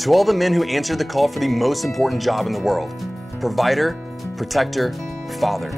To all the men who answered the call for the most important job in the world provider, protector, father.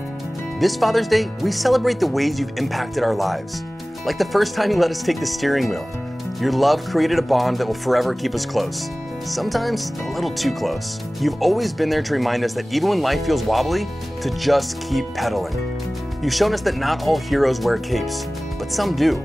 This Father's Day, we celebrate the ways you've impacted our lives. Like the first time you let us take the steering wheel. Your love created a bond that will forever keep us close. Sometimes a little too close. You've always been there to remind us that even when life feels wobbly, to just keep pedaling. You've shown us that not all heroes wear capes, but some do.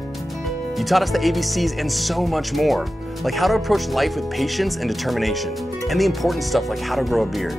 You taught us the ABCs and so much more, like how to approach life with patience and determination, and the important stuff like how to grow a beard.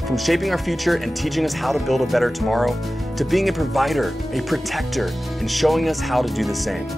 From shaping our future and teaching us how to build a better tomorrow, to being a provider, a protector, and showing us how to do the same.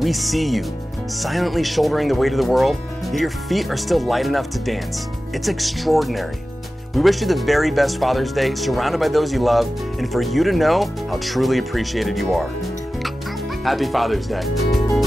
We see you, silently shouldering the weight of the world, yet your feet are still light enough to dance. It's extraordinary. We wish you the very best Father's Day, surrounded by those you love, and for you to know how truly appreciated you are. Happy Father's Day.